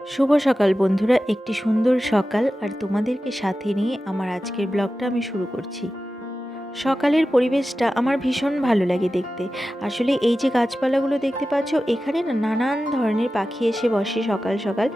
শুভ সকাল বন্ধুরা, একটি সুন্দর সকাল আর তোমাদেরকে সাথে নিয়ে আমার আজকের ব্লগটা আমি শুরু করছি। সকালের পরিবেশটা আমার ভীষণ ভালো লাগে দেখতে। আসলে এই যে গাছপালাগুলো দেখতে পাচ্ছ, এখানে না নানান ধরনের পাখি এসে বসে সকাল সকাল।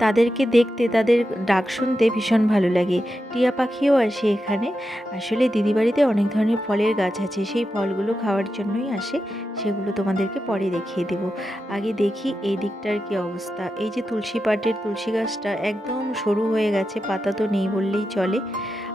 তাদেরকে দেখতে, তাদের ডাক শুনতে ভীষণ ভালো লাগে। টিয়া পাখিও আসে এখানে। আসলে দিদি বাড়িতে অনেক ধরনের ফলের গাছ আছে। সেই ফলগুলো খাওয়ার জন্যই আসে। সেগুলো তোমাদেরকে পরে দেখিয়ে দেব। আগে দেখি এই দিকটার কি অবস্থা। এই যে তুলসী পাটের তুলসী গাছটা একদম সরু হয়ে গেছে, পাতা তো নেই বললেই চলে।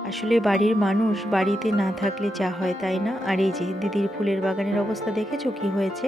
আসলে বাড়ির মানুষ বাড়িতে না থাকলে যা হয়, তাই না? আর এই যে দিদির ফুলের বাগানের অবস্থা দেখেছ কি হয়েছে?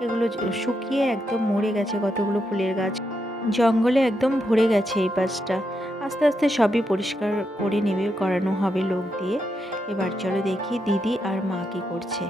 এগুলো শুকিয়ে একদম মরে গেছে কতগুলো ফুলের গাছ। জঙ্গলে একদম ভরে গেছে এই পাশটা আস্তে আস্তে সবই পরিষ্কার করে নেবে করানো হবে লোক দিয়ে। এবার চলো দেখি দিদি আর মা কী করছে।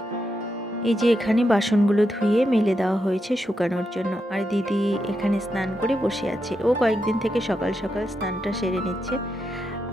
এই যে এখানে বাসনগুলো ধুয়ে মেলে দেওয়া হয়েছে শুকানোর জন্য। আর দিদি এখানে স্নান করে বসে আছে। ও কয়েকদিন থেকে সকাল সকাল স্নানটা সেরে নিচ্ছে।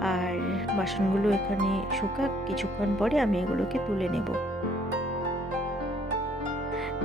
আর বাসনগুলো এখানে শুকাক। কিছুক্ষণ পরে আমি এগুলোকে তুলে নেব।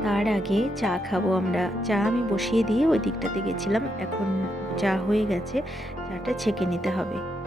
তার আগে চা খাব আমরা। চা আমি বসিয়ে দিয়ে ওই দিকটাতে গেছিলাম। এখন চা হয়ে গেছে। চাটা ছেঁকে নিতে হবে।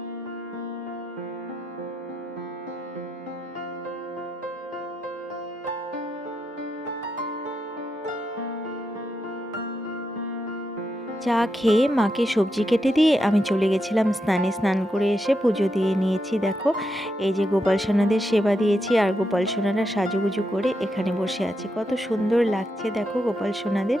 চা খেয়ে মাকে সবজি কেটে দিয়ে আমি চলে গেছিলাম স্নানে। স্নান করে এসে পুজো দিয়ে নিয়েছি, দেখো। এই যে গোপাল সোনাদের সেবা দিয়েছি আর গোপাল সোনারা সাজুগুজু করে এখানে বসে আছে। কত সুন্দর লাগছে, দেখো গোপাল সোনাদের।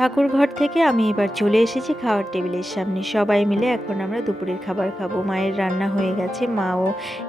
ঠাকুর ঘর থেকে আমি এবার চলে এসেছি খাওয়ার টেবিলের সামনে। সবাই মিলে এখন আমরা দুপুরের খাবার খাব। মায়ের রান্না হয়ে গেছে। মাও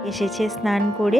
এসেছে স্নান করে।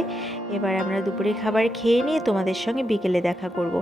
এবার আমরা দুপুরের খাবার খেয়ে নিয়ে তোমাদের সঙ্গে বিকেলে দেখা করব।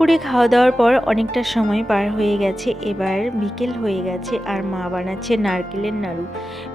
দুপুরে খাওয়া দাওয়ার পর অনেকটা সময় পার হয়ে গেছে। এবার বিকেল হয়ে গেছে আর মা বানাচ্ছে নারকেলের নাড়ু।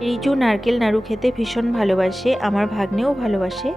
রিজু নারকেল নাড়ু খেতে ভীষণ ভালোবাসে, আমার ভাগ্নেও ভালোবাসে।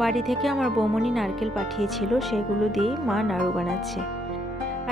বাড়ি থেকে আমার বৌমনি নারকেল পাঠিয়েছিল, সেগুলো দিয়ে মা নাড়ু বানাচ্ছে।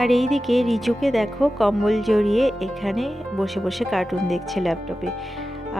আর এই দিকে রিজুকে দেখো কম্বল জড়িয়ে এখানে বসে বসে কার্টুন দেখছে ল্যাপটপে।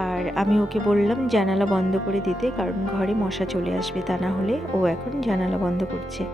আর আমি ওকে বললাম, জানালা বন্ধ করে দিতে, কারণ ঘরে মশা চলে আসবে, তা না হলে ও এখন জানালা বন্ধ করছে।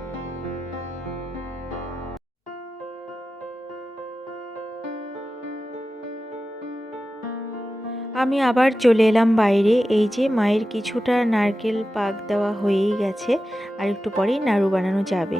আমি আবার চলে এলাম বাইরে। এই যে মায়ের কিছুটা নারকেল পাক দেওয়া হয়েই গেছে, আর একটু পরেই নাড়ু বানানো যাবে।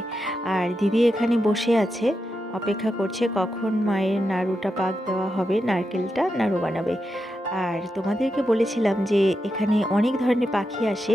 আর দিদি এখানে বসে আছে, অপেক্ষা করছে কখন মায়ের নাড়ুটা পাক দেওয়া হবে, নারকেলটা নাড়ু বানাবে। আর তোমাদেরকে বলেছিলাম যে এখানে অনেক ধরনের পাখি আসে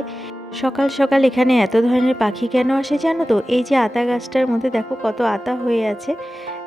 সকাল সকাল এখানে এত ধরনের পাখি কেন আসে জানো তো? এই যে আতা গাছটার মধ্যে দেখো কত আতা হয়ে আছে।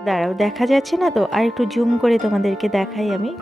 দাঁড়াও, দেখা যাচ্ছে না তো? আর একটু জুম করে তোমাদেরকে দেখাই আমি।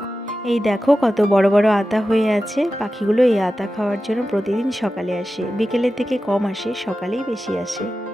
এই দেখো কত বড় বড় আতা হয়ে আছে। পাখিগুলো এই আতা খাওয়ার জন্য প্রতিদিন সকালে আসে। বিকেলের থেকে কম আসে, সকালেই বেশি আসে।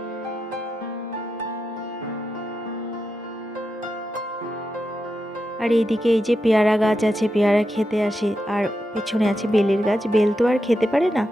আর এইদিকে এই যে পেয়ারা গাছ আছে, পেয়ারা খেতে আসে, আর পেছনে আছে বেলের গাছ। বেল তো আর খেতে পারে না।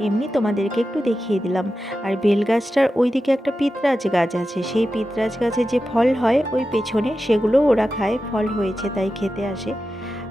এমনি তোমাদেরকে একটু দেখিয়ে দিলাম। আর বেল গাছটার ওইদিকে একটা পিতরাজ গাছ আছে। সেই পিতরাজ গাছে যে ফল হয়, ওই পেছনে সেগুলো ওরা খায়। ফল হয়েছে, তাই খেতে আসে।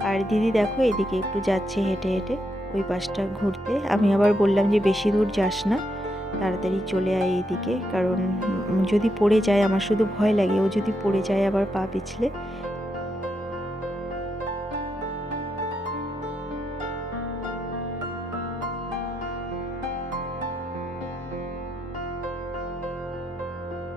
আর দিদি দেখো, এদিকে একটু যাচ্ছে হেঁটে হেঁটে, ওই পাশটা ঘুরতে। আমি আবার বললাম যে বেশি দূর যাস না, তাড়াতাড়ি চলে আয় এইদিকে। কারণ যদি পড়ে যায়, আমার শুধু ভয় লাগে। ও যদি পড়ে যায়, আবার পা পিছলে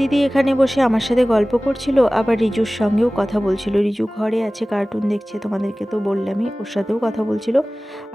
দিদি এখানে বসে আমার সাথে গল্প করছিল, আবার রিজুর সঙ্গেও কথা বলছিল। রিজু ঘরে আছে কার্টুন দেখছে, তোমাদেরকে তো বললামই, ওর সাথেও কথা বলছিল।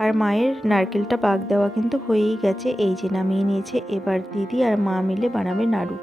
আর মায়ের নারকেলটা পাক দেওয়া কিন্তু হয়েই গেছে, এই যে নামিয়ে নিয়েছে। এবার দিদি আর মা মিলে বানাবে নাড়ু।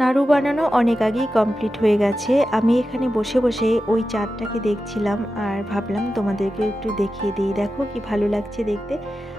নাড়ু বানানো অনেক আগেই কমপ্লিট হয়ে গেছে। আমি এখানে বসে বসে ওই চারটাকে দেখছিলাম আর ভাবলাম তোমাদেরকে একটু দেখিয়ে দিই। দেখো কি ভালো লাগছে দেখতে।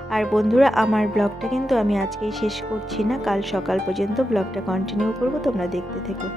আর বন্ধুরা, আমার ব্লগটা কিন্তু আমি আজকেই শেষ করছি না। কাল সকাল পর্যন্ত ব্লগটা কন্টিনিউ করব, তোমরা দেখতে থেকো।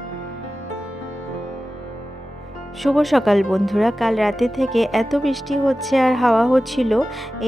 শুভ সকাল বন্ধুরা, কাল রাতে থেকে এত বৃষ্টি হচ্ছে আর হাওয়া হচ্ছিল,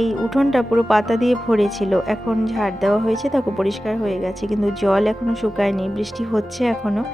এই উঠোনটা পুরো পাতা দিয়ে ভরেছিল। এখন ঝাড় দেওয়া হয়েছে দেখো পরিষ্কার হয়ে গেছে, কিন্তু জল এখনও শুকায়নি, বৃষ্টি হচ্ছে এখনও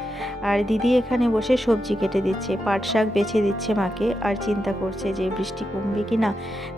আর দিদি এখানে বসে সবজি কেটে দিচ্ছে, পাট শাক বেছে দিচ্ছে মাকে, আর চিন্তা করছে যে বৃষ্টি কমবে কি না।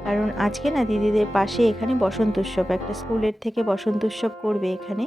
কারণ আজকে না দিদিদের পাশে এখানে বসন্ত উৎসব, একটা স্কুলের থেকে বসন্ত উৎসব করবে এখানে।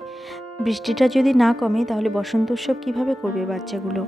বৃষ্টিটা যদি না কমে, তাহলে বসন্ত উৎসব কীভাবে করবে বাচ্চাগুলো?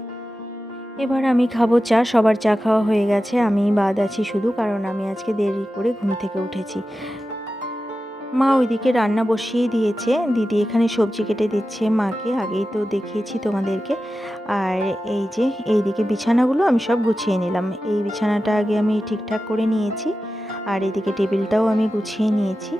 এবার আমি খাব চা, সবার চা খাওয়া হয়ে গেছে আমি বাদ আছি শুধু, কারণ আমি আজকে দেরি করে ঘুম থেকে উঠেছি। মা ওইদিকে রান্না বসিয়ে দিয়েছে, দিদি এখানে সবজি কেটে দিচ্ছে মাকে, আগেই তো দেখিয়েছি তোমাদেরকে। আর এই যে, এইদিকে বিছানাগুলো আমি সব গুছিয়ে নিলাম। এই বিছানাটা আগে আমি ঠিকঠাক করে নিয়েছি, আর এদিকে টেবিলটাও আমি গুছিয়ে নিয়েছি।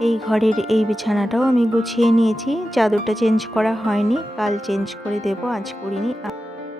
এই ঘরের এই বিছানাটাও আমি গুছিয়ে নিয়েছি। চাদরটা চেঞ্জ করা হয়নি, কাল চেঞ্জ করে দেব, আজ করিনি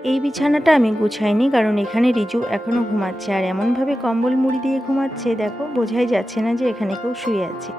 এই বিছানাটা আমি গুছাইনি কারণ এখানে রিজু এখনও ঘুমাচ্ছে আর এমনভাবে কম্বল মুড়ি দিয়ে ঘুমাচ্ছে, দেখো, বোঝাই যাচ্ছে না যে এখানে কেউ শুয়ে আছে।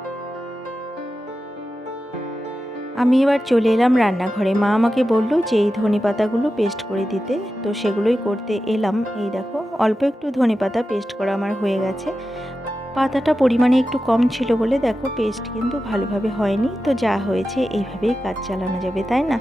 আমি এবার চলে এলাম রান্নাঘরে। মা আমাকে বলল যে এই ধনে পাতাগুলো পেস্ট করে দিতে। তো সেগুলোই করতে এলাম। এই দেখো, অল্প একটু ধনে পাতা পেস্ট করা আমার হয়ে গেছে। পাতাটা পরিমাণে একটু কম ছিল বলে দেখো পেস্ট কিন্তু ভালোভাবে হয়নি। তো যা হয়েছে এইভাবেই কাজ চালানো যাবে, তাই না?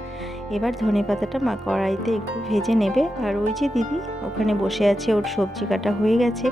এবার ধনে পাতাটা মা কড়াইতে একটু ভেজে নেবে। আর ওই যে দিদি, ওখানে বসে আছে, ওর সবজি কাটা হয়ে গেছে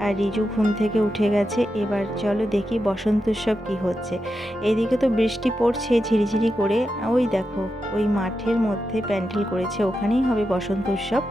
আর রিজু ঘুম থেকে উঠে গেছে। এবার চলো দেখি বসন্ত উৎসব কী হচ্ছে। এদিকে তো বৃষ্টি পড়ছে ঝিরিঝিরি করে। ওই দেখো, ওই মাঠের মধ্যে প্যান্ডেল করেছে, ওখানেই হবে বসন্ত উৎসব।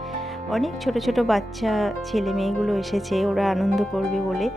অনেক ছোট ছোট বাচ্চা, ছেলে মেয়েগুলো এসেছে, ওরা আনন্দ করবে বলে।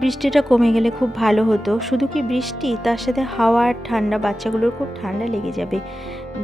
বৃষ্টিটা কমে গেলে খুব ভালো হতো। শুধু কি বৃষ্টি? তার সাথে হাওয়া আর ঠান্ডা, বাচ্চাগুলোর খুব ঠান্ডা লেগে যাবে।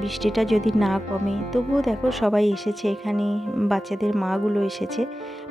বৃষ্টিটা যদি না কমে, তবুও দেখো সবাই এসেছে এখানে, বাচ্চাদের মাগুলো এসেছে।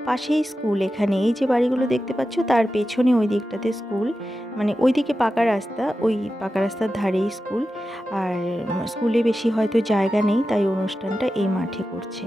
পাশেই স্কুল এখানে। এই যে বাড়িগুলো দেখতে পাচ্ছ, তার পেছনে ওই দিকটাতে স্কুল। মানে ওই দিকে পাকা রাস্তা, ওই পাকা রাস্তার ধারেই স্কুল। আর স্কুলে বেশি হয়তো জায়গা নেই, তাই অনুষ্ঠানটা এই মাঠে করছে।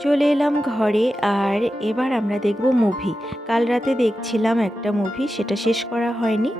চলে এলাম ঘরে আর এবার আমরা দেখব মুভি কাল রাতে দেখছিলাম একটা মুভি সেটা শেষ করা হয়নি।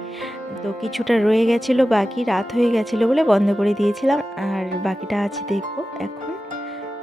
তো কিছুটা রয়ে গেছিল, বাকি রাত হয়ে গেছিল বলে বন্ধ করে দিয়েছিলাম। আর বাকিটা আছে দেখব এখন।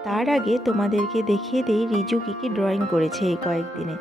তার আগে তোমাদেরকে দেখিয়ে দিই রিজু কী কী ড্রয়িং করেছে এই কয়েকদিনে।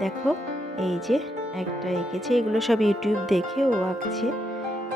দেখো, এই যে একটা এঁকেছে, এগুলো সব ইউটিউব দেখে ও আঁকছে।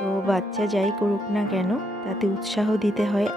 তো বাচ্চা যাই করুক না কেন, তাতে উৎসাহ দিতে হয়।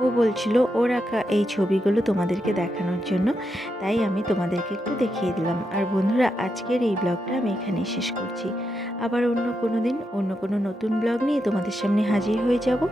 ও বলছিল ওর আঁকা এই ছবিগুলো তোমাদেরকে দেখানোর জন্য। তাই আমি তোমাদেরকে একটু দেখিয়ে দিলাম। আর বন্ধুরা, আজকের এই ব্লগটা আমি এখানেই শেষ করছি। আবার অন্য কোনো দিন, অন্য কোনো নতুন ব্লগ নিয়ে তোমাদের সামনে হাজির হয়ে যাব।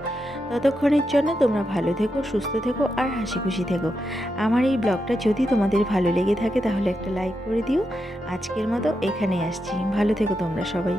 ততক্ষণের জন্য তোমরা ভালো থেকো, সুস্থ থেকো আর হাসি খুশি থেকো। আমার এই ব্লগটা যদি তোমাদের ভালো লেগে থাকে, তাহলে একটা লাইক করে দিও। আজকের মতো এখানেই আসছি। ভালো থেকো তোমরা সবাই।